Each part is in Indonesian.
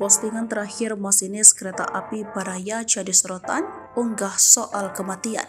Postingan terakhir masinis kereta api Baraya jadi sorotan, unggah soal kematian.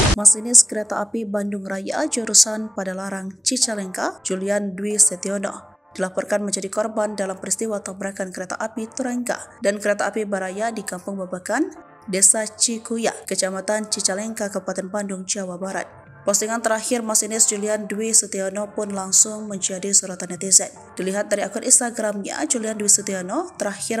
Masinis kereta api Bandung Raya jurusan Padalarang Cicalengka, Julian Dwi Setiono, dilaporkan menjadi korban dalam peristiwa tabrakan kereta api Turangga dan kereta api Baraya di Kampung Babakan, Desa Cikuya, Kecamatan Cicalengka, Kabupaten Bandung, Jawa Barat. Postingan terakhir masinis Julian Dwi Setiono pun langsung menjadi sorotan netizen. Dilihat dari akun Instagramnya, Julian Dwi Setiono terakhir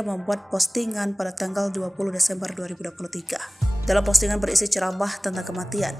membuat postingan pada tanggal 20 Desember 2023. Dalam postingan berisi ceramah tentang kematian,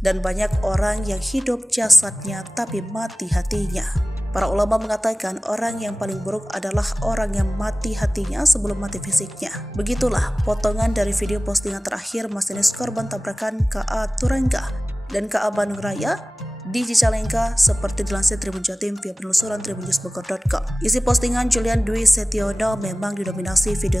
dan banyak orang yang hidup jasadnya tapi mati hatinya. Para ulama mengatakan orang yang paling buruk adalah orang yang mati hatinya sebelum mati fisiknya. Begitulah potongan dari video postingan terakhir masinis korban tabrakan KA Turangga dan KA Bandung Raya di Cicalengka seperti dilansir Tribun Jatim via penelusuran tribunjusbogor.com. Isi postingan Julian Dwi Setiono memang didominasi video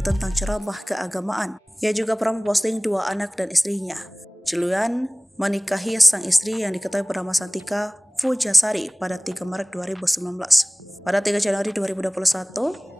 tentang ceramah keagamaan. Ia juga pernah memposting dua anak dan istrinya. Julian menikahi sang istri yang diketahui bernama Santika Fujasari pada 3 Maret 2019. Pada 3 Januari 2021,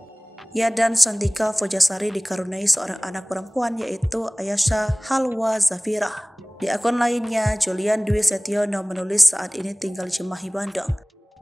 ia dan Santika Fujasari dikaruniai seorang anak perempuan yaitu Ayasha Halwa Zafira. Di akun lainnya, Julian Dwi Setiono menulis saat ini tinggal di Cimahi, Bandung.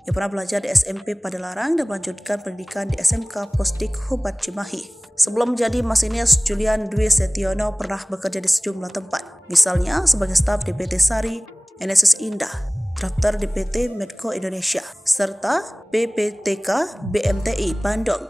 Ia pernah belajar di SMP pada Larang dan melanjutkan pendidikan di SMK Posdik Hubat Cimahi. Sebelum menjadi masinis, Julian Dwi Setiono pernah bekerja di sejumlah tempat, misalnya sebagai staf di PT Sari, NSS Indah, daftar di PT Medco Indonesia, serta PPTK BMTI Bandung.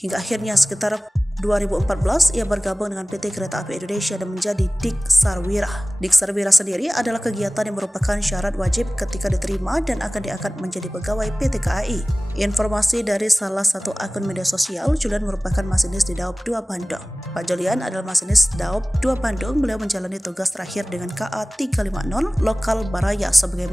Hingga akhirnya sekitar 2014, ia bergabung dengan PT Kereta Api Indonesia dan menjadi Dik Sarwira. Dik Sarwira sendiri adalah kegiatan yang merupakan syarat wajib ketika diterima dan akan diangkat menjadi pegawai PT KAI. Informasi dari salah satu akun media sosial, Julian merupakan masinis di Daop 2 Bandung. Pak Julian adalah masinis Daop 2 Bandung. Beliau menjalani tugas terakhir dengan KA 350 lokal Baraya sebagai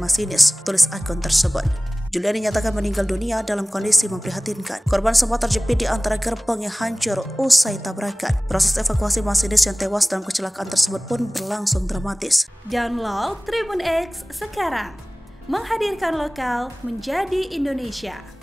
masinis, tulis akun tersebut. Julian dinyatakan meninggal dunia dalam kondisi memprihatinkan. Korban sempat terjepit di antara gerbong yang hancur usai tabrakan. Proses evakuasi masinis yang tewas dalam kecelakaan tersebut pun berlangsung dramatis. Download Tribun X sekarang. Menghadirkan lokal menjadi Indonesia.